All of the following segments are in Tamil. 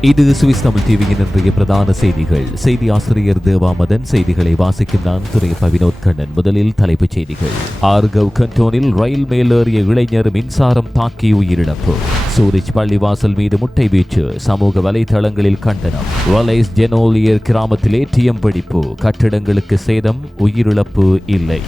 இது சுவிஸ் தமிழ் டிவியின் இன்றைய பிரதான செய்திகள். செய்தி ஆசிரியர் தேவாமதன் செய்திகளை வாசிக்கும் நான் துறை பவினோத் கண்ணன். முதலில் தலைப்புச் செய்திகள். ஆர்கவ் கண்டோனில் ரயில் மேலேறிய இளைஞர் மின்சாரம் தாக்கி உயிரிழப்பு. சூரிச் பள்ளிவாசல் மீது முட்டை வீச்சு. சமூக வலைதளங்களில் கண்டனம். வலைஸ் ஜெனோலியர் கிராமத்தில் ஏடிஎம் வெடிப்பு. கட்டிடங்களுக்கு சேதம் உயிரிழப்பு இல்லை.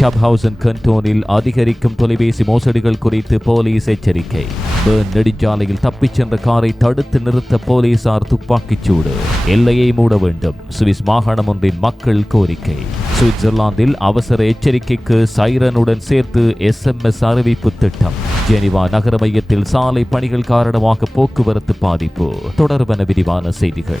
ஷப்ஹவுசன் கண்டோனில் அதிகரிக்கும் தொலைபேசி மோசடிகள் குறித்து போலீஸ் எச்சரிக்கை. பேர்ன் நெடுஞ்சாலையில் தப்பிச் சென்ற காரை தடுத்து நிறுத்த போலீசார் துப்பாக்கிச் சூடு. எல்லையை மூட வேண்டும் சுவிஸ் மாகாணம் ஒன்றின் மக்கள் கோரிக்கை. சுவிட்சர்லாந்தில் அவசர எச்சரிக்கைக்கு சைரனுடன் சேர்த்து எஸ்எம்எஸ் அறிவிப்பு திட்டம். ஜெனிவா நகர மையத்தில் சாலை பணிகள் காரணமாக போக்குவரத்து பாதிப்பு. தொடர்பென விரிவான செய்திகள்.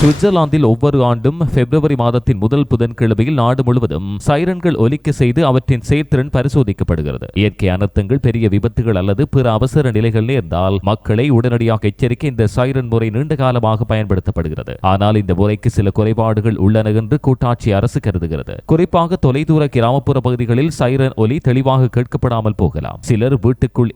சுவிட்சர்லாந்தில் ஒவ்வொரு ஆண்டும் பிப்ரவரி மாதத்தின் முதல் புதன்கிழமையில் நாடு முழுவதும் சைரன்கள் ஒலிக்க செய்து அவற்றின் செயற்திறன் பரிசோதிக்கப்படுகிறது. இயற்கை அனர்த்தங்கள் பெரிய விபத்துகள் அல்லது பிற அவசர நிலைகள் நேர்ந்தால் மக்களை உடனடியாக எச்சரிக்க இந்த சைரன் முறை நீண்ட காலமாக பயன்படுத்தப்படுகிறது. ஆனால் இந்த முறைக்கு சில குறைபாடுகள் உள்ளன என்று கூட்டாட்சி அரசு கருதுகிறது. குறிப்பாக தொலைதூர கிராமப்புற பகுதிகளில் சைரன் ஒலி தெளிவாக கேட்கப்படாமல் போகலாம். சிலர் வீட்டுக்குள்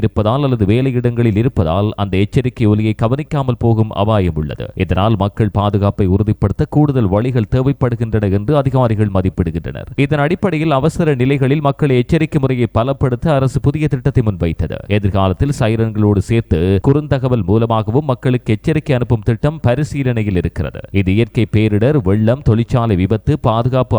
இருப்பதால் அல்லது வேலையிடங்களில் இருப்பதால் அந்த எச்சரிக்கை ஒலியை கவனிக்காமல் போகும் அபாயம் உள்ளது. இதனால் மக்கள் பாதுகாப்பு பாதுகாப்பை உறுதிப்படுத்த கூடுதல் வழிகள் தேவைப்படுகின்றன என்று அதிகாரிகள் மதிப்பிடுகின்றனர். இதன் அடிப்படையில் அவசர நிலைகளில் மக்களை எச்சரிக்கை முறையை பலப்படுத்த அரசு புதிய திட்டத்தை முன்வைத்தது. எதிர்காலத்தில் சைரன்களோடு சேர்த்து குறுந்தகவல் மூலமாகவும் மக்களுக்கு எச்சரிக்கை அனுப்பும் திட்டம் பரிசீலனையில் இருக்கிறது. இது இயற்கை பேரிடர் வெள்ளம் தொழிற்சாலை விபத்து பாதுகாப்பு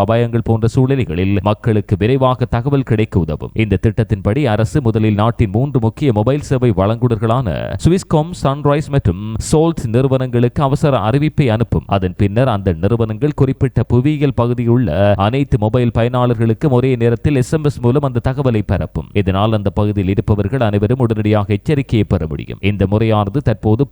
அபாயங்கள் போன்ற சூழ்நிலைகளில் மக்களுக்கு விரைவாக தகவல் கிடைக்க உதவும். இந்த திட்டத்தின்படி அரசு முதலில் நாட்டின் மூன்று முக்கிய மொபைல் சேவை வழங்குடர்களான சுவிஸ்காம் சன்ரைஸ் மற்றும் சோல்ட் நிறுவனங்களுக்கு அவசர அறிவிப்பை அனுப்பும் அனுப்பும் அதன் பின்னர் அந்த நிறுவனங்கள் குறிப்பிட்ட புவியியல் பகுதியில் உள்ள அனைத்து மொபைல் பயனாளர்களுக்கும் ஒரே நேரத்தில் எஸ்எம்எஸ் மூலம் அந்த தகவலை பரப்பும். இதனால் அந்த பகுதியில் இருப்பவர்கள் அனைவரும் உடனடியாக எச்சரிக்கையை பெற முடியும். இந்த முறையானது தற்போது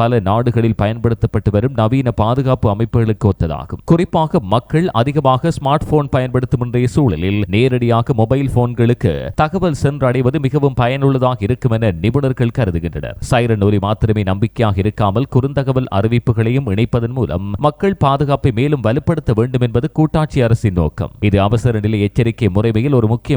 பல நாடுகளில் பயன்படுத்தப்பட்டு வரும் நவீன பாதுகாப்பு அமைப்புகளுக்கு ஒத்ததாகும். குறிப்பாக மக்கள் அதிகமாக ஸ்மார்ட் போன் பயன்படுத்தும் இன்றைய சூழலில் நேரடியாக மொபைல் போன்களுக்கு தகவல் சென்றடைவது மிகவும் பயனுள்ளதாக இருக்கும் என நிபுணர்கள் கருதுகின்றனர். சைரன் ஒலி மாத்திரமே நம்பிக்கையாக இருக்காமல் குறுந்தகவல் அறிவிப்புகளையும் இணைப்பதன் மூலம் மக்கள் பாதுகாப்பை மேலும் வலுப்படுத்த வேண்டும் என்பது கூட்டாட்சி அரசின் நோக்கம். இது அவசர நிலை எச்சரிக்கை முறைமையில் ஒரு முக்கிய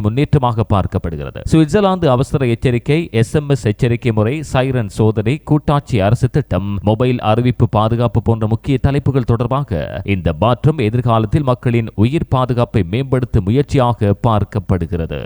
முன்னேற்றமாக பார்க்கப்படுகிறது. சுவிட்சர்லாந்து அவசர எச்சரிக்கை எஸ் எம் எஸ் எச்சரிக்கை முறை சைரன் சோதனை கூட்டாட்சி அரசு திட்டம் மொபைல் அறிவிப்பு பாதுகாப்பு போன்ற முக்கிய தலைப்புகள் தொடர்பாக இந்த மாற்றம் எதிர்காலத்தில் மக்களின் உயிர் பாதுகாப்பை மேம்படுத்தும் முயற்சியாக பார்க்கப்படுகிறது.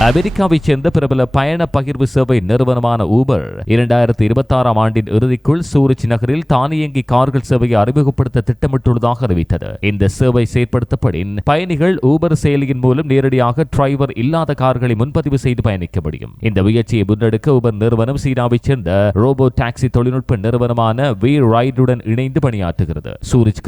அமெரிக்காவைச் சேர்ந்த பிரபல பயண பகிர்வு சேவை நிறுவனமான ஊபர் இரண்டாயிரத்தி இருபத்தாறாம் ஆண்டின் இறுதிக்குள் சூரிச் நகரில் தானியங்கி கார்கள் சேவையை அறிமுகப்படுத்த திட்டமிட்டுள்ளதாக அறிவித்தது. இந்த சேவை செயற்படுத்தப்படின் பயணிகள் ஊபர் செயலியின் மூலம் நேரடியாக டிரைவர் இல்லாத கார்களை முன்பதிவு செய்து பயணிக்க முடியும். இந்த முயற்சியை முன்னெடுக்க ஊபர் நிறுவனம் சீனாவைச் சேர்ந்த ரோபோ டாக்ஸி தொழில்நுட்ப நிறுவனமான வி ரைடுடன் இணைந்து பணியாற்றுகிறது. சூரிச்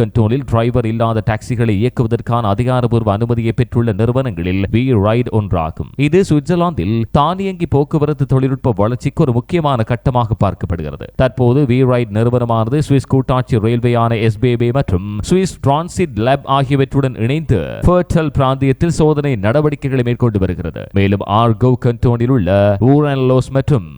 கண்ட்ரோலில் டிரைவர் இல்லாத டாக்ஸிகளை இயக்குவதற்கான அதிகாரப்பூர்வ அனுமதியை பெற்றுள்ள நிறுவனங்களில் வி ரைட் ஒன்றாகும். இது சுவிட்சர்லாந்தில் தானியங்கி போக்குவரத்து தொழில்நுட்ப வளர்ச்சிக்கு ஒரு முக்கியமான கட்டமாக பார்க்கப்படுகிறது. தற்போது வி ரைட் நிறுவனமானது சுவிஸ் கூட்டாட்சி ரயில்வேயான எஸ்பிபி மற்றும் சுவிஸ் டிரான்சிட் லேப் ஆகியவற்றுடன் இணைந்து ஃபர்டல் பிராந்தியத்தில் சோதனை நடவடிக்கைகளை மேற்கொண்டு வருகிறது. மேலும் ஆர்கோ கண்டோனில் உள்ள ஊரன்லோஸ் மற்றும்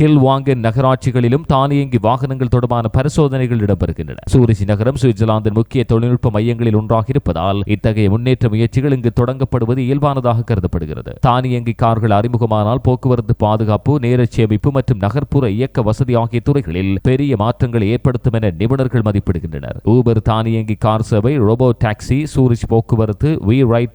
கில்வாங்கன் நகராட்சிகளிலும் தானியங்கி வாகனங்கள் தொடர்பான பரிசோதனைகள் இடம்பெறுகின்றன. சூரிச் நகரம் சுவிட்சர்லாந்தின் முக்கிய தொழில்நுட்ப மையங்களில் ஒன்றாக இருப்பதால் இத்தகைய முன்னேற்ற முயற்சிகள் இங்கு தொடங்கப்படுவது இயல்பானதாக கருதப்படுகிறது. தானியங்கி கார் கார்கள் அறிமுகமானால் போக்குவரத்து பாதுகாப்பு நேர சேமிப்பு மற்றும் நகர்ப்புற இயக்க வசதி ஆகிய துறைகளில் பெரிய மாற்றங்களை ஏற்படுத்தும் என நிபுணர்கள் மதிப்பிடுகின்றனர். ஊபர் தானியங்கி கார் சேவை ரோபோ டாக்ஸி சூரிச் போக்குவரத்து வி ரைட்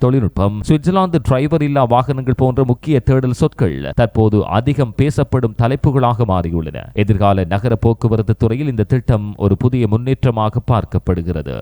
தொழில்நுட்பம் சுவிட்சர்லாந்து டிரைவர் இல்லா வாகனங்கள் போன்ற முக்கிய தேடல் சொற்கள் தற்போது அதிகம் பேசப்படும் தலைப்புகளாக மாறியுள்ளன. எதிர்கால நகர போக்குவரத்து துறையில் இந்த திட்டம் ஒரு புதிய முன்னேற்றமாக பார்க்கப்படுகிறது.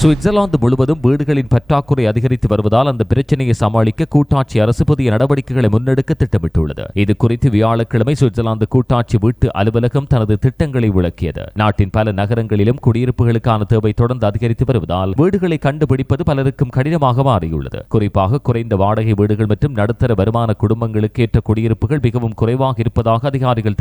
சுவிட்சர்லாந்து முழுவதும் வீடுகளின் பற்றாக்குறை அதிகரித்து வருவதால் அந்த பிரச்சனையை சமாளிக்க கூட்டாட்சி அரசு புதிய நடவடிக்கைகளை முன்னெடுக்க திட்டமிட்டுள்ளது. இது குறித்து வியாழக்கிழமை சுவிட்சர்லாந்து கூட்டாட்சி வீட்டு அலுவலகம் தனது திட்டங்களை விளக்கியது. நாட்டின் பல நகரங்களிலும் குடியிருப்புகளுக்கான தேவை தொடர்ந்து அதிகரித்து வருவதால் வீடுகளை கண்டுபிடிப்பது பலருக்கும் கடினமாக மாறியுள்ளது. குறிப்பாக குறைந்த வாடகை வீடுகள் மற்றும் நடுத்தர வருமான குடும்பங்களுக்கு ஏற்ற குடியிருப்புகள் மிகவும் குறைவாக இருப்பதாக அதிகாரிகள்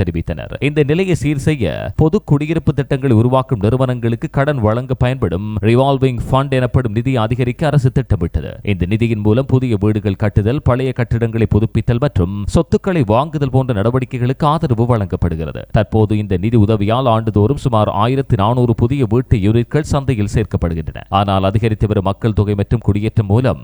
தெரிவித்தனர். இந்த நிலையை சீர் செய்ய பொது குடியிருப்பு திட்டங்களை உருவாக்கும் நிறுவனங்களுக்கு கடன் வழங்க பயன்படும் ரிவால்விங் ஃபண்ட் எனப்படும் நிதியை அதிகரிக்க அரசு திட்டமிட்டது. இந்த நிதியின் மூலம் புதிய வீடுகள் கட்டுதல் பழைய கட்டிடங்களை புதுப்பித்தல் மற்றும் சொத்துக்களை வாங்குதல் போன்ற நடவடிக்கைகளுக்கு ஆதரவு வழங்கப்படுகிறது. தற்போது இந்த நிதி உதவியால் ஆண்டுதோறும் சுமார் ஆயிரத்தி நானூறு புதிய வீட்டு யூனிட்கள் சந்தையில் சேர்க்கப்படுகின்றன. ஆனால் அதிகரித்து வரும் மக்கள் தொகை மற்றும் குடியேற்றம் மூலம்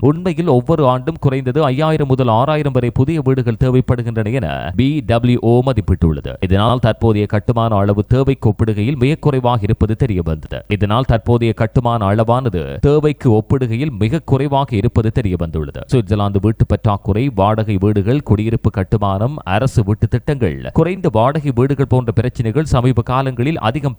உண்மையில் ஒவ்வொரு ஆண்டும் குறைந்தது ஐயாயிரம் முதல் ஆறாயிரம் வரை புதிய வீடுகள் தேவைப்படுகின்றன என பி மதிப்பிட்டுள்ளது. இதனால் தற்போதைய கட்டுமான அளவு தேவைக்கு ஒப்பிடுகையில் மிக குறைவாக இருப்பது தெரிய வந்தது இதனால் தற்போதைய கட்டுமான அளவு அளவானது தேவைக்கு ஒப்பிடுகையில் மிக குறைவாக இருப்பது தெரிய வந்துள்ளது சுவிட்சர்லாந்து வீட்டு பற்றாக்குறை வாடகை வீடுகள் குடியிருப்பு கட்டுமானம் அரசு வீட்டு திட்டங்கள். குறைந்த வாடகை வீடுகள் போன்ற பிரச்சனைகள் சமீப காலங்களில் அதிகம்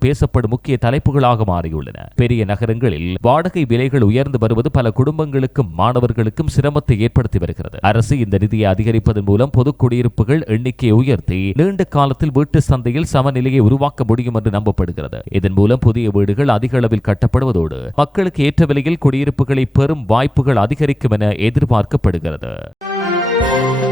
பேசப்படும் முக்கிய தலைப்புகளாக மாறியுள்ளன. பெரிய நகரங்களில் வாடகை விலைகள் உயர்ந்து வருவது பல குடும்பங்களுக்கும் மாணவர்களுக்கும் சிரமத்தை ஏற்படுத்தி வருகிறது. அரசு இந்த நிதியை அதிகரிப்பதன் மூலம் பொது குடியிருப்புகள் எண்ணிக்கையை உயர்த்தி நீண்ட காலத்தில் வீட்டு சந்தையில் சமநிலையை உருவாக்க முடியும் என்று நம்பப்படுகிறது. இதன் மூலம் புதிய வீடுகள் அதிக அளவில் கட்டப்படுவதோடு மக்களுக்கு ஏற்ற விலையில் குடியிருப்புகளை பெறும் வாய்ப்புகள் அதிகரிக்கும் என எதிர்பார்க்கப்படுகிறது.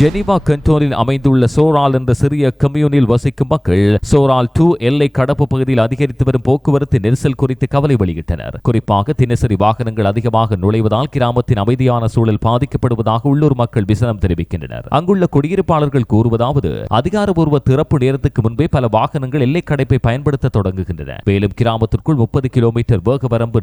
ஜெனிவா கண்டோனில் அமைந்துள்ள சோரால் என்ற சிறிய கம்யூனில் வசிக்கும் மக்கள் சோரால் டூ எல்லை கடப்பு பகுதியில் அதிகரித்து வரும் போக்குவரத்து நெரிசல் குறித்து கவலை வெளியிட்டனர். குறிப்பாக தினசரி வாகனங்கள் அதிகமாக நுழைவதால் கிராமத்தின் அமைதியான சூழல் பாதிக்கப்படுவதாக உள்ளூர் மக்கள் விசனம் தெரிவிக்கின்றனர். அங்குள்ள குடியிருப்பாளர்கள் கூறுவதாவது அதிகாரபூர்வ திறப்பு நேரத்துக்கு முன்பே பல வாகனங்கள் எல்லை கடைப்பை பயன்படுத்த தொடங்குகின்றன. மேலும் கிராமத்திற்குள் முப்பது கிலோமீட்டர் வேக வரம்பு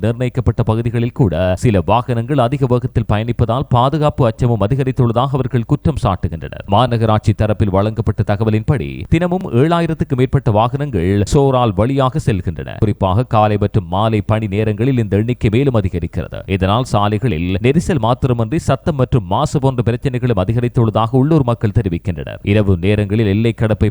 நிர்ணயிக்கப்பட்ட பகுதிகளில் கூட சில வாகனங்கள் அதிக வேகத்தில் பயணிப்பதால் பாதுகாப்பு அச்சமும் அதிகரித்துள்ளதாக அவர்கள் குற்றம் சாட்டினர். காட்டுகின்றனர். மாநகராட்சி தரப்பில் வழங்கப்பட்ட தகவலின்படி தினமும் ஏழாயிரத்துக்கு மேற்பட்ட வாகனங்கள் சோரால் வழியாக செல்கின்றன. குறிப்பாக காலை மற்றும் மாலை பணி நேரங்களில் இந்த எண்ணிக்கை மேலும் அதிகரிக்கிறது. இதனால் சாலைகளில் நெரிசல் மாத்திரமன்றி சத்தம் மற்றும் மாசு போன்ற பிரச்சனைகளும் அதிகரித்துள்ளதாக உள்ளூர் மக்கள் தெரிவிக்கின்றனர். இரவு நேரங்களில் எல்லை கடப்பை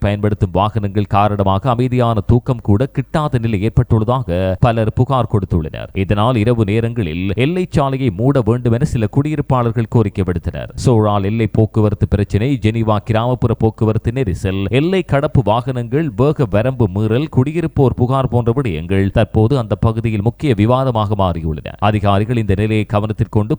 பயன்படுத்தும் வாகனங்கள் காரணமாக அமைதியான தூக்கம் கூட கிட்டாத நிலை ஏற்பட்டுள்ளதாக பலர் புகார் கொடுத்துள்ளனர். இதனால் இரவு நேரங்களில் எல்லை சாலையை மூட வேண்டும் என சில குடியிருப்பாளர்கள் கோரிக்கை விடுத்தனர். சோழால் எல்லை போக்குவரத்து பிரச்சினை. ஜெனிவா கிராமப்புற போக்குவரத்து நெரிசல். எல்லை கடப்பு வாகனங்கள் வேக வரம்பு மீறல் குடியிருப்போர் புகார் போன்ற விடயங்கள் தற்போது அந்த பகுதியில் முக்கிய விவாதமாக மாறியுள்ளன. அதிகாரிகள் இந்த நிலையை கவனத்தில் கொண்டு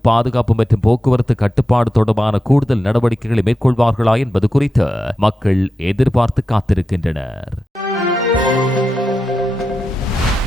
பாதுகாப்பு மற்றும் போக்குவரத்து கட்டுப்பாடு தொடர்பான கூடுதல் நடவடிக்கைகளை மேற்கொள்வார்களா என்பது குறித்து மக்கள் எதிர்பார்த்து காத்திருக்கின்றனர்.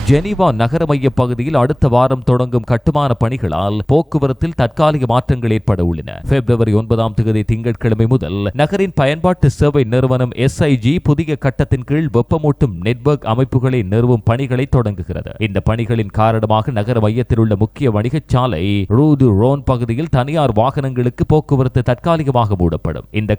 ஜெனீவா நகர மைய பகுதியில் அடுத்த வாரம் தொடங்கும் கட்டுமான பணிகளால் போக்குவரத்தில் தற்காலிக மாற்றங்கள் ஏற்பட உள்ளன. பிப்ரவரி ஒன்பதாம் தேதி திங்கட்கிழமை முதல் நகரின் பயன்பாட்டு சேவை நிறுவனம் எஸ்ஐஜி புதிய கட்டத்தின் கீழ் வெப்பமூட்டும் நெட்வொர்க் அமைப்புகளை நிறுவும் பணிகளை தொடங்குகிறது. இந்த பணிகளின் காரணமாக நகர மையத்தில் உள்ள முக்கிய வணிகச் சாலை ரூது ரோன் பகுதியில் தனியார் வாகனங்களுக்கு போக்குவரத்து தற்காலிகமாக மூடப்படும். இந்த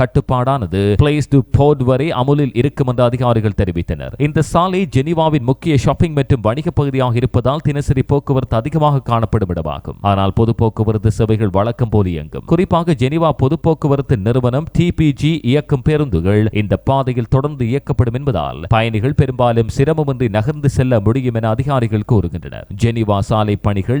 கட்டுப்பாடானது பிளேஸ் டு போர்ட் வரை அமுலில் இருக்கும் என்று அதிகாரிகள் தெரிவித்தனர். இந்த சாலை ஜெனீவாவின் முக்கிய ஷாப்பிங் மற்றும் வணிக பகுதியாக இருப்பதால் தினசரி போக்குவரத்து அதிகமாக காணப்படும் இடமாகும். ஆனால் பொது போக்குவரத்து சேவைகள் வழக்கம் போல் இயங்கும். குறிப்பாக ஜெனிவா பொது போக்குவரத்து நிறுவனம் டிபிஜி இயக்கும் பேருந்துகள் இந்த பாதையில் தொடர்ந்து இயக்கப்படும் என்பதால் பயணிகள் பெரும்பாலும் சிரமமின்றி நகர்ந்து செல்ல முடியும் என அதிகாரிகள் கூறுகின்றனர். ஜெனிவா சாலை பணிகள்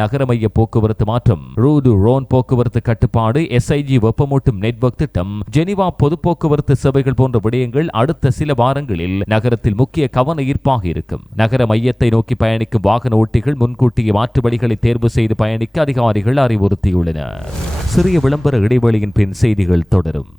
நகர மைய போக்குவரத்து மாற்றம் ரூது ரோன் போக்குவரத்து கட்டுப்பாடு எஸ்ஐஜி வெப்பமூட்டும் நெட்வொர்க் திட்டம் ஜெனிவா பொது போக்குவரத்து சேவைகள் போன்ற விடயங்கள் அடுத்த சில வாரங்களில் நகரத்தில் முக்கிய கவன ஈர்ப்பாக இருக்கும். நகர மையத்தை நோக்கி பயணிக்கும் வாகன ஓட்டிகள் முன்கூட்டிய மாற்று வழிகளை தேர்வு செய்து பயணிக்க அதிகாரிகள் அறிவுறுத்தியுள்ளனர். சிறிய விளம்பர இடைவெளியின் பின் செய்திகள் தொடரும்.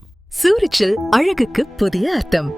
சூரிச்சில் அழகுக்கு புதிய அர்த்தம்.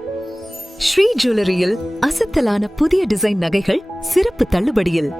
ஸ்ரீ ஜுவல்லரியில் அசத்தலான புதிய டிசைன் நகைகள் சிறப்பு தள்ளுபடியில்.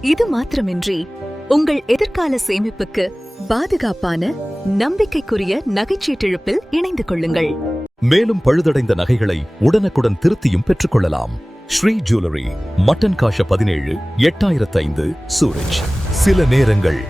இது மாத்திரமின்றி உங்கள் எதிர்கால சேமிப்புக்கு பாதுகாப்பான நம்பிக்கைக்குரிய நகைச்சீட்டிழப்பில் இணைந்து கொள்ளுங்கள். மேலும் பழுதடைந்த நகைகளை உடனுக்குடன் திருத்தியும் பெற்றுக்கொள்ளலாம். ஸ்ரீ ஜுவல்லரி மட்டன் காஷ பதினேழு எட்டாயிரத்து ஐந்து சூரஜ். சில நேரங்கள்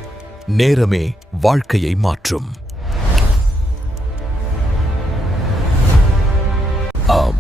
நேரமே வாழ்க்கையை மாற்றும். ஆம்.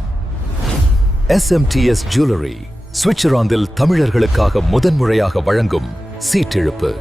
எஸ்எம்டிஎஸ் ஜுவல்லரி சுவிட்சர்லாந்தில் தமிழர்களுக்காக முதன்முறையாக வழங்கும் சீட்டெழுப்பு.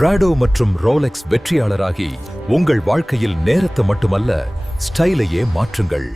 ராடோ மற்றும் ரோலெக்ஸ் வெற்றியாளராகி உங்கள் வாழ்க்கையில் நேரத்தை மட்டுமல்ல ஸ்டைலையே மாற்றுங்கள்.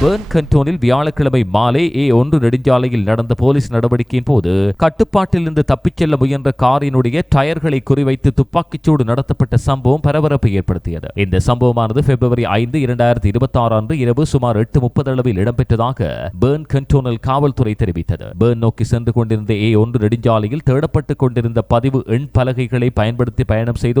பேர்ன் கண்டோனில் வியாழக்கிழமை மாலை ஏ ஒன்று நெடுஞ்சாலையில் நடந்த போலீஸ் நடவடிக்கையின் போது கட்டுப்பாட்டிலிருந்து தப்பிச் செல்ல முயன்ற காரினுடைய டயர்களை குறிவைத்து துப்பாக்கிச்சூடு நடத்தப்பட்ட சம்பவம் பரபரப்பை ஏற்படுத்தியது. இந்த சம்பவமானது பிப்ரவரி ஐந்து இரண்டாயிரத்தி இருபத்தி ஆறு அன்று இரவு சுமார் எட்டு முப்பது அளவில் இடம்பெற்றதாக பேர்ன் கண்டோனல் காவல்துறை தெரிவித்தது. பேர்ன் நோக்கி சென்று கொண்டிருந்த ஏ ஒன்று நெடுஞ்சாலையில் தேடப்பட்டுக் கொண்டிருந்த பதிவு எண் பலகைகளை பயன்படுத்தி பயணம் செய்த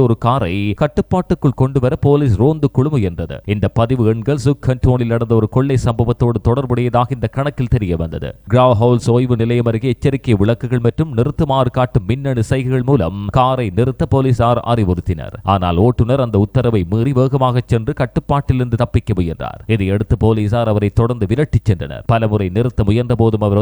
ஒரு காரை கட்டுப்பாட்டுக்குள் கொண்டுவர போலீஸ் ரோந்து குழு முயன்றது. இந்த பதிவு எண்கள் சுக் கண்டோனில் நடந்த ஒரு கொள்ளை சம்பவத்தோடு தொடர்புடையதாக இந்த கணக்கில் தெரிய வந்தது. கிராவ் ஹவுஸ் ஓய்வு நிலையம் அருகே எச்சரிக்கை விளக்குகள் மற்றும் நிறுத்துமாறு காட்டும் மின்னணு சைகைகள் மூலம் காரை நிறுத்த போலீசார் அறிவுறுத்தினர். ஆனால் ஓட்டுநர் அந்த உத்தரவை மீறி வேகமாக சென்று கட்டுப்பாட்டிலிருந்து தப்பிக்க முயன்றார். இதையடுத்து போலீசார் அவரை தொடர்ந்து விரட்டிச் சென்றனர். பலமுறை நிறுத்த முயன்ற போதும் அவர்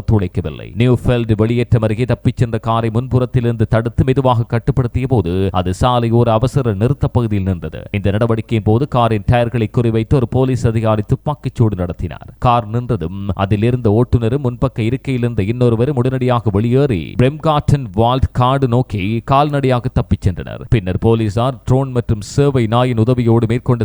ஒத்துழைக்கவில்லை. நியூஃபெல்டு வெளியேற்றம் அருகே தப்பிச் சென்ற காரை முன்புறத்திலிருந்து தடுத்து மெதுவாக கட்டுப்படுத்திய போது அது சாலை ஒரு அவசர நிறுத்த பகுதியில் நின்றது. இந்த நடவடிக்கையின் போது காரின் டயர்களை குறிவைத்து ஒரு போலீஸ் அதிகாரி துப்பாக்கிச்சூடு நடத்தினார். கார் நின்றதும் அதில் இருந்த ஓட்டுநரும் முன்பக்க இருக்கையிலிருந்த இன்னொருவரும் உடனடியாக வெளியேறி பிரெம்காட்டன் வால்ட் காடு நோக்கி கால்நடையாக தப்பிச் சென்றனர். பின்னர் போலீசார் ட்ரோன் மற்றும் சேவை நாயின் உதவியோடு மேற்கொண்ட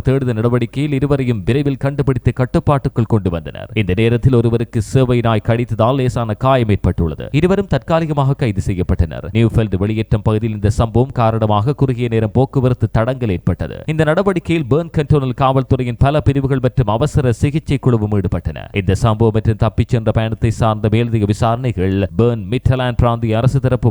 தேடுதல் நடவடிக்கையில் இருவரையும் விரைவில் கண்டுபிடித்து கட்டுப்பாட்டுக்குள் கொண்டு வந்தனர். இந்த நேரத்தில் ஒருவருக்கு சேவை நாய் கடித்ததால் லேசான காயம் ஏற்பட்டுள்ளது. இருவரும் தற்காலிகமாக கைது செய்யப்பட்டனர். நியூஃபெல்ட் வெளியேற்றம் பகுதியில் இந்த சம்பவம் காரணமாக குறுகிய நேரம் போக்குவரத்து தடங்கல் ஏற்பட்டது. இந்த நடவடிக்கையில் பேர்ன் கண்டோனல் காவல்துறையின் பல பிரிவுகள் மற்றும் அவசர சிகிச்சை குழுவும் ஈடுபட்டன. இந்த சம்பவம் மற்றும் தப்பிச் சென்ற பயணத்தை சார்ந்த மேலதிக விசாரணைகள் பேர்ன் மிட்டலாண்ட் பிராந்திய அரசு தரப்பு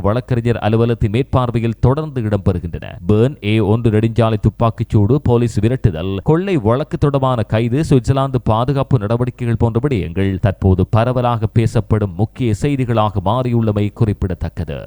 வழக்கறிஞர் அலுவலகத்தின் மேற்பார்வையில் தொடர்ந்து இடம்பெறுகின்றன. பேர்ன் ஏ ஒன்று நெடுஞ்சாலை துப்பாக்கிச்சூடு போலீஸ் விரட்டுதல் கொள்ளை வழக்கு தொடர்பான கைது சுவிட்சர்லாந்து பாதுகாப்பு நடவடிக்கைகள் போன்ற விடயங்கள் தற்போது பரவலாக பேசப்படும் முக்கிய செய்திகளாக மாறியுள்ளமை குறிப்பிடத்தக்கது.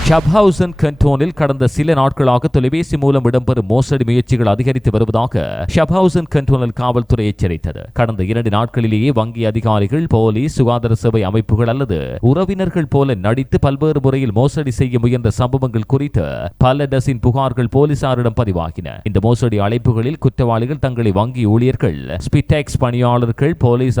ஷப்ஹவுசன் கண்டோனில் கடந்த சில நாட்களாக தொலைபேசி மூலம் இடம்பெறும் மோசடி முயற்சிகள் அதிகரித்து வருவதாக ஷப்ஹவுசன் கண்டோனல் காவல்துறை எச்சரித்தது. கடந்த இரண்டு நாட்களிலேயே வங்கி அதிகாரிகள் போலீஸ் சுகாதார சேவை அமைப்புகள் அல்லது உறவினர்கள் போல நடித்து பல்வேறு முறையில் மோசடி செய்ய முயன்ற சம்பவங்கள் குறித்து பல டசின் புகார்கள் போலீசாரிடம் பதிவாகின. இந்த மோசடி அழைப்புகளில் குற்றவாளிகள் தங்களை வங்கி ஊழியர்கள் ஸ்பிடெக்ஸ் பணியாளர்கள் போலீஸ்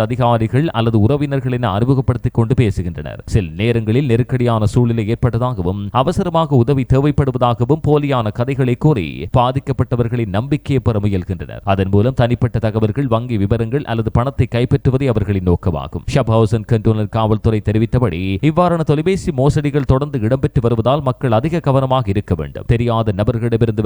அதிகாரிகள் அல்லது உறவினர்கள் என அறிமுகப்படுத்திக் கொண்டு பேசுகின்றனர். சில நேரங்களில் நெருக்கடியான சூழ்நிலை ஏற்பட்டதாகவும் அவசரமாக உதவி தேவைப்படுவதாகவும் போலியான கதைகளை கூறி பாதிக்கப்பட்டவர்களின் நம்பிக்கையை பெற முயல்கின்றனர். அதன் மூலம் தனிப்பட்ட தகவல்கள் வங்கி விவரங்கள் அல்லது பணத்தை கைப்பற்றுவதே அவர்களின் நோக்கமாகும். ஷப்ஹவுசன் கண்டோனல் காவல்துறை தெரிவித்தபடி இவ்வாறான தொலைபேசி மோசடிகள் தொடர்ந்து இடம்பெற்று வருவதால் மக்கள் அதிக கவனமாக இருக்க வேண்டும். தெரியாத நபர்களிடமிருந்து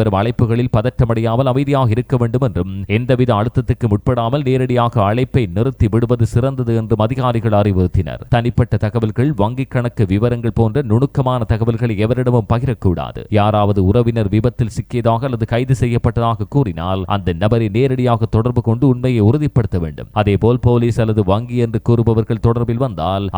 வரும் அழைப்புகளில் பதற்றமடையாமல் அமைதியாக இருக்க வேண்டும் என்றும் எந்தவித அழுத்தத்துக்கு உட்படாமல் நேரடியாக அழைப்பை நிறுத்தி விடுவது சிறந்தது என்றும் அதிகாரிகள் அறிவுறுத்தினர். தனிப்பட்ட தகவல்கள் வங்கிக் கணக்கு விவரங்கள் போன்ற நுணுக்கமான தகவல்களை எவரிடமும் பகிரக்கூடாது. யாராவது உறவினர் விபத்தில் சிக்கியதாக அல்லது கைது செய்யப்பட்டதாக கூறினால் அந்த நபரை நேரடியாக தொடர்பு கொண்டு உண்மையை உறுதிப்படுத்த வேண்டும். அதேபோல் போலீஸ் அல்லது வங்கி என்று கூறுபவர்கள் தொடர்பில் வந்தால்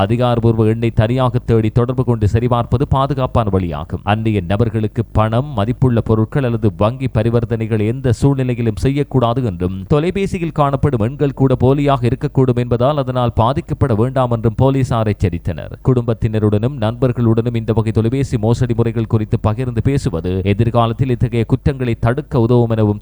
அதிகாரபூர்வ எண்ணை தனியாக தேடி தொடர்பு கொண்டு சரிபார்ப்பது பாதுகாப்பான வழியாகும். அந்நிய நபர்களுக்கு பணம் மதிப்புள்ள பொருட்கள் அல்லது வங்கி பரிவர்த்தனைகள் எந்த சூழ்நிலையிலும் செய்யக்கூடாது என்றும் தொலைபேசியில் காணப்படும் எண்கள் கூட போலியாக இருக்கக்கூடும் என்பதால் அதனால் பாதிக்கப்பட வேண்டாம் என்றும் போலீசார் எச்சரித்தனர். குடும்பத்தினருடனும் நண்பர்களுடனும் இந்த வகை தொலைபேசி மோசடி முறைகள் குறித்து பகிர்ந்து பேசுவது எதிர்காலத்தில் இத்தகைய குற்றங்களை தடுக்க உதவும் எனவும்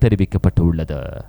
தெரிவிக்கப்பட்டுள்ளது.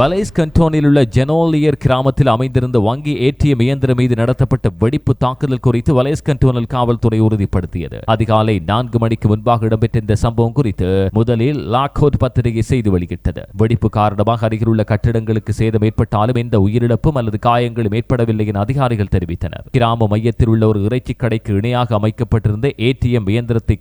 வலைஸ் கண்டோனில் உள்ள ஜெனோலியர் கிராமத்தில் அமைந்திருந்த வங்கி ஏடிஎம் இயந்திரம் மீது நடத்தப்பட்ட வெடிப்பு தாக்குதல் குறித்து வலைஸ் கண்டோனல் காவல்துறை உறுதிப்படுத்தியது. அதிகாலை நான்கு மணிக்கு முன்பாக இடம்பெற்ற இந்த சம்பவம் குறித்து முதலில் லாக்ஹோட் பத்திரிகை செய்து வெளியிட்டது. வெடிப்பு காரணமாக அருகிலுள்ள கட்டிடங்களுக்கு சேதம் ஏற்பட்டாலும் எந்த உயிரிழப்பும் அல்லது காயங்களும் ஏற்படவில்லை என அதிகாரிகள் தெரிவித்தனர். கிராம மையத்தில் உள்ள ஒரு இறைச்சி கடைக்கு இணையாக அமைக்கப்பட்டிருந்த ஏடிஎம் இயந்திரத்தை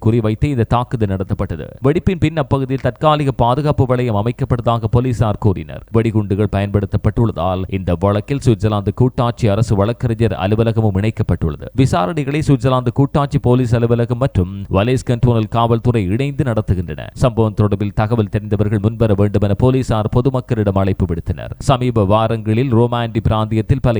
குறிவைத்து இந்த தாக்குதல் நடத்தப்பட்டது. வெடிப்பின் பின் அப்பகுதியில் தற்காலிக பாதுகாப்பு வளையம் அமைக்கப்பட்டதாக போலீசார் கூறினர். வெடிகுண்டுகள் பயன்படுத்தப்பட்டுள்ளதால் இந்த வழக்கில் சுவிட்சர்லாந்து கூட்டாட்சி அரசு வழக்கறிஞர் அலுவலகமும் இணைக்கப்பட்டுள்ளது. விசாரணைகளை சுவிட்சர்லாந்து கூட்டாட்சி போலீஸ் அலுவலகம் மற்றும் வலேஸ் கண்ட்ரோனல் காவல்துறை இணைந்து நடத்துகின்றன. சம்பவம் தொடர்பில் தகவல் தெரிந்தவர்கள் முன்வர வேண்டும் என போலீசார் பொதுமக்களிடம் அழைப்பு விடுத்தனர். சமீப வாரங்களில் ரோமாண்டி பிராந்தியத்தில் பல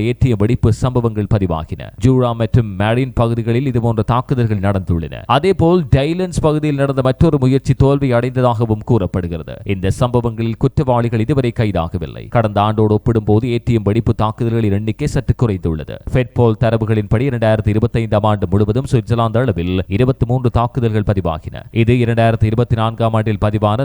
ஏற்றிய வெடிப்பு சம்பவங்கள் பதிவாகின. ஜூரா மற்றும் மேரின் பகுதிகளில் இதுபோன்ற தாக்குதல்கள் நடந்துள்ளன. அதேபோல் டைலன்ஸ் பகுதியில் நடந்த மற்றொரு முயற்சி தோல்வி அடைந்ததாகவும் கூறப்படுகிறது. இந்த சம்பவங்களில் குற்றவாளிகள் இதுவரை கைதாக பதிவாகவில்லை கடந்த ஆண்டோடு ஒப்பிடும்போது ஏடிஎம் வெடிப்பு தாக்குதல்களின் எண்ணிக்கை சற்று குறைந்துள்ளது. ஃபெட்போல் தரவுகளின்படி இரண்டாயிரத்தி இருபத்தி ஐந்தாம் ஆண்டு முழுவதும் சுவிட்சர்லாந்து அளவில் இருபத்தி மூன்று தாக்குதல்கள் பதிவாகின. இது இரண்டாயிரத்தி இருபத்தி நான்காம் ஆண்டில் பதிவான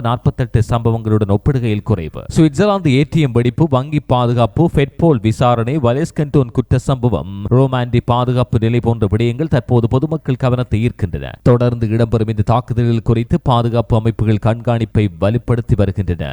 நாற்பத்தெட்டு சம்பவங்களுடன் ஒப்பிடுகையில் குறைவு. சுவிட்சர்லாந்து ஏடிஎம் வெடிப்பு வங்கி பாதுகாப்பு ஃபெட்போல் விசாரணை வலேஸ்கண்டோன் குற்ற சம்பவம் ரோமாண்டி பாதுகாப்பு நிலை போன்ற விடயங்கள் தற்போது பொதுமக்கள் கவனத்தை ஈர்க்கின்றன. தொடர்ந்து இடம்பெறும் இந்த தாக்குதல்கள் குறித்து பாதுகாப்பு அமைப்புகள் கண்காணிப்பை வலுப்படுத்தி வருகின்றன.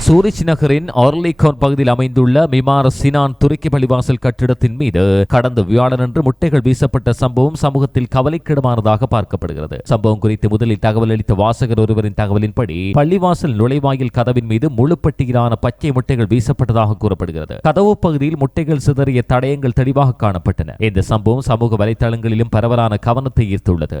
சூரிச் நகரின் ஆர்லிகான் பகுதியில் அமைந்துள்ள மிமார் சினான் துருக்கி பள்ளிவாசல் கட்டிடத்தின் மீது கடந்த வியாழனன்று முட்டைகள் வீசப்பட்ட சம்பவம் சமூகத்தில் கவலைக்கிடமானதாக பார்க்கப்படுகிறது. சம்பவம் குறித்து முதலில் தகவல் அளித்த வாசகர் ஒருவரின் தகவலின்படி பள்ளிவாசல் நுழைவாயில் கதவின் மீது முழு பச்சை முட்டைகள் வீசப்பட்டதாக கூறப்படுகிறது. கதவு பகுதியில் முட்டைகள் சிதறிய தடயங்கள் தெளிவாக காணப்பட்டன. இந்த சம்பவம் சமூக வலைதளங்களிலும் பரவலான கவனத்தை ஈர்த்துள்ளது.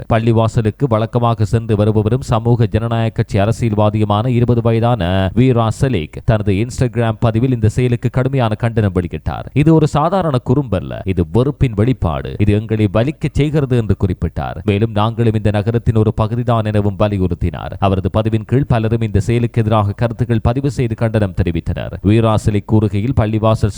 பள்ளிவாசலுக்கு வழக்கமாக சென்று வருபவரும் சமூக ஜனநாயக கட்சி அரசியல்வாதியுமான இருபது வயதான வீராசலி சலீக் தனது இன்ஸ்டாகிராம் பதிவில் இந்த செயலுக்கு கடுமையான கண்டனம் வெளியிட்டார். இது ஒரு சாதாரண குறும்பல்ல இது வெறுப்பின் வெளிப்பாடு இது எங்களை வலிக்க செய்கிறது என்று குறிப்பிட்டார். மேலும் நாங்களும் இந்த நகரத்தின் ஒரு பகுதிதான் எனவும் வலியுறுத்தினார். அவரது பதிவின் கீழ் பலரும் இந்த செயலுக்கு எதிராக கருத்துக்கள் பதிவு செய்து கண்டனம் தெரிவித்தனர். வீராசலை கூறுகையில் பள்ளிவாசல்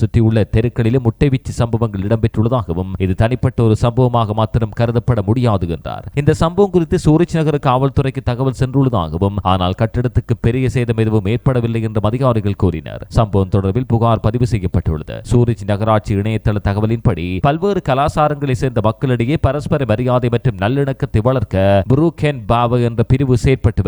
சுற்றியுள்ள தெருக்களிலும் முட்டை வீச்சு சம்பவங்கள் இடம்பெற்றுள்ளதாகவும் இது தனிப்பட்ட ஒரு சம்பவமாக மாத்திரம் கருதப்பட முடியாது என்றார். இந்த சம்பவம் குறித்து சூரிச் நகர காவல்துறைக்கு தகவல் சென்றுள்ளதாகவும் ஆனால் கட்டிடத்துக்கு பெரிய சேதம் எதுவும் ஏற்படவில்லை என்று அதிகாரிகள் கூறினர். சம்பவம் தொடர்பில் புகார் பதிவு செய்யப்பட்டுள்ளது. சூரிச் நகராட்சி இணையதள தகவலின்படி பல்வேறு கலாச்சாரங்களை சேர்ந்த மக்களிடையே பரஸ்பர மரியாதை மற்றும் நல்லிணக்கத்தை வளர்க்க புரூகென் பாவ என்ற பிரிவு செயற்பட்டு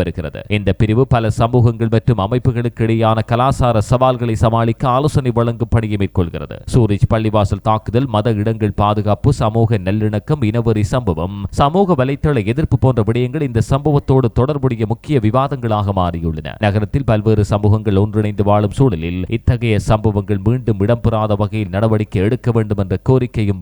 வருகிறது. இந்த பிரிவு பல சமூகங்கள் மற்றும் அமைப்புகளுக்கு இடையான கலாச்சார சவால்களை சமாளிக்க ஆலோசனை வழங்கும் பணியை மேற்கொள்கிறது. சூரிச் பள்ளிவாசல் தாக்குதல் மத இடங்கள் பாதுகாப்பு சமூக நல்லிணக்கம் இனவெறி சம்பவம் சமூக வலைத்தள எதிர்ப்பு போன்ற விடயங்கள் இந்த சம்பவத்தோடு தொடர்புடைய முக்கிய விவாதங்களாக மாறியுள்ளன. நகரத்தில் பல்வேறு சமூகங்கள் ஒன்றிணைந்து வாழும் சூழலில் இத்தகைய சம்பவங்கள் மீண்டும் இடம்பெறாத வகையில் நடவடிக்கை எடுக்க வேண்டும் என்ற கோரிக்கையும்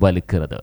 வலுக்கிறது.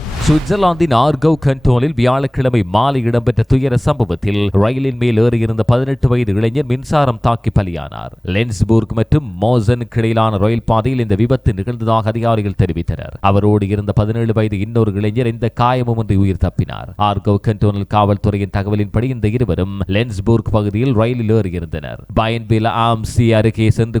சுவிட்சர்லாந்தின் ஆர்கவ் கண்டோனில் வியாழக்கிழமை மாலை இடம்பெற்ற துயர சம்பவத்தில் ரயிலின் மேல் ஏறியிருந்த பதினெட்டு வயது இளைஞர் மின்சாரம் தாக்கி பலியானார். லென்ஸ்பூர்க் மற்றும் மோசனுக்கு இடையிலான ரயில் பாதையில் இந்த விபத்து நிகழ்ந்ததாக அதிகாரிகள் தெரிவித்தனர். அவரோடு இருந்த பதினேழு வயது இன்னொரு இளைஞர் இந்த காயமுமின்றி உயிர் தப்பினார். ஆர்கவ் கண்டோனல் காவல்துறையின் தகவலின்படி இந்த இருவரும் லென்ஸ்பூர்க் பகுதியில் ரயிலில் ஏறியிருந்தனர். பயன்பில் ஆம்சி அருகே சென்று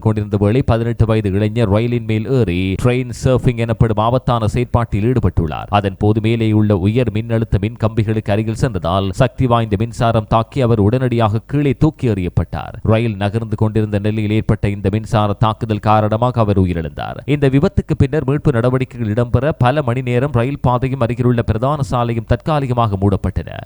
கொண்டிருந்த வேளை பதினெட்டு வயது இளைஞர் ரயிலின் மேல் ஏறி ட்ரெயின் சர்ஃபிங் எனப்படும் ஆபத்தான செயற்பாட்டில் ஈடுபட்டுள்ளார். அதன் போது மேலே உள்ள உயர் மின்னழுத்த மின் கம்பிகளுக்கு அருகில் சென்றதால் சக்தி வாய்ந்த மின்சாரம் தாக்கி அவர் உடனடியாக கீழே தூக்கி எறியப்பட்டார். ரயில் நகர்ந்து கொண்டிருந்த நிலையில் ஏற்பட்ட இந்த மின்சார தாக்குதல் காரணமாக அவர் உயிரிழந்தார். இந்த விபத்துக்கு பின்னர் மீட்பு நடவடிக்கைகள் இடம்பெற பல மணி நேரம் ரயில் பாதையும் அருகிலுள்ள பிரதான சாலையும் தற்காலிகமாக மூடப்பட்டன.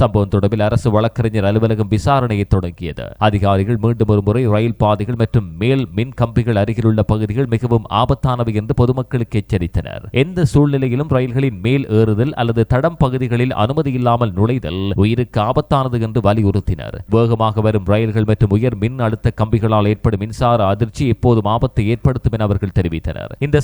சம்பவம் தொடர்பில் அரசு வழக்கறிஞர் அலுவலகம் விசாரணையை தொடங்கியது. அதிகாரிகள் மீண்டும் ஒரு முறை ரயில் பாதைகள் மற்றும் மேல் மின் கம்பிகள் அருகிலுள்ள பகுதிகள் மிகவும் ஆபத்தானவை என்று பொதுமக்களுக்கு எச்சரித்தனர். எந்த சூழ்நிலையிலும் ரயில்களின் மேல் ஏறுதல் அல்லது தடம் பகுதிகளில் அனுமதி இல்லாமல் நுழைதல் உயிருக்கு ஆபத்தானது என்று வலியுறுத்தினர். வேகமாக வரும் ரயில்கள் மற்றும் உயர் மின் அழுத்த கம்பிகளால் ஏற்படும் மின்சார அதிர்ச்சி எப்போதும் ஆபத்தை ஏற்படுத்தும் என அவர்கள் தெரிவித்தனர். இந்த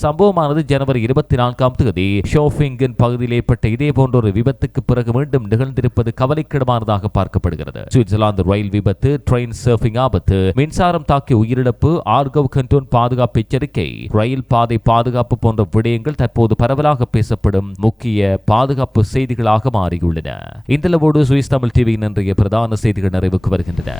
சம்பவமானது ஜனவரி இருபத்தி நான்காம் தேதி ஷோஃபிங்கின் பகுதியில் ஏற்பட்ட இதே போன்ற ஒரு விபத்துக்கு பிறகு மீண்டும் நிகழ்ந்திருப்பது கவலைக்கிடமானதாக பார்க்கப்படுகிறது. சுவிட்சர்லாந்து ரயில் விபத்து ட்ரெயின் சர்ஃபிங் ஆபத்து மின்சாரம் தாக்கி உயிரிழப்பு ஆர்கவ் கண்டோன் பாதுகாப்பு எச்சரிக்கை ரயில் பாதை பாதுகாப்பு போன்ற விடயங்கள் தற்போது பரவலாக பேசப்படும் முக்கிய பாதுகாப்பு செய்திகளாக மாறியுள்ளன. இந்தளவோடு சுவிஸ் தமிழ் டிவியின் இன்றைய பிரதான செய்திகள் நிறைவுக்கு வருகின்றன.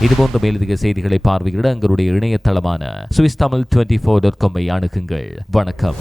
இதுபோன்ற மேலதிக செய்திகளை பார்வையிட எங்களுடைய இணையதளமான Swiss Tamil twenty four dot காமை அணுகுங்கள். வணக்கம்.